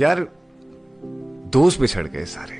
यार, दोस्त बिछड़ गए सारे।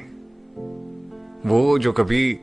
वो जो कभी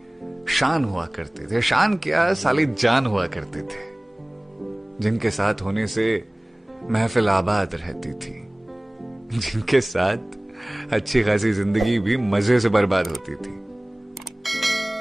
शान हुआ करते थे, शान क्या साली जान हुआ करते थे, जिनके साथ होने से महफिल आबाद रहती थी, जिनके साथ अच्छी खासी ज़िंदगी भी मज़े से बर्बाद होती थी।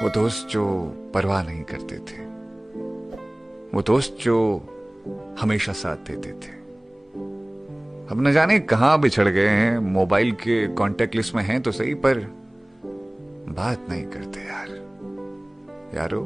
वो दोस्त जो परवाह नहीं करते थे, वो दोस्त जो हमेशा साथ देते थे। अब न जाने कहाँ बिछड़ गए हैं। मोबाइल के कॉन्टेक्ट लिस्ट में हैं तो सही, पर बात नहीं करते यार। यारो,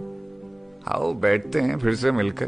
आओ बैठते हैं फिर से मिलकर।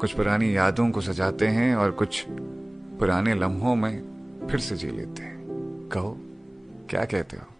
कुछ पुरानी यादों को सजाते हैं और कुछ पुराने लम्हों में फिर से जी लेते हैं। कहो, क्या कहते हो?